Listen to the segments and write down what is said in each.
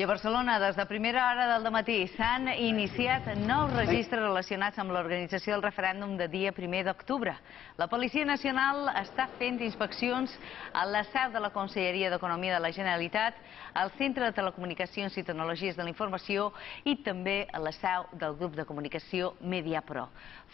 I a Barcelona, des de primera hora del matí, s'han iniciat nous registres relacionats amb l'organització del referèndum de dia 1 d'octubre. La Policia Nacional està fent inspeccions a la seu de la Conselleria d'Economia de la Generalitat, al Centre de Telecomunicacions i Tecnologies de la Informació i també a la seu del grup de comunicació Mediapro.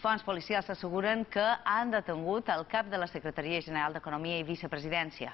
Fonts policials asseguren que han detengut el cap de la Secretaria General d'Economia i Vicepresidència.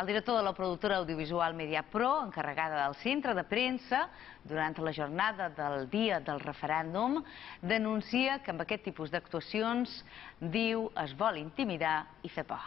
El director de la productora audiovisual Mediapro, encarregada del centre de premsa, durant la jornada del dia del referèndum, denuncia que amb aquest tipus d'actuacions, diu, es vol intimidar i fer por.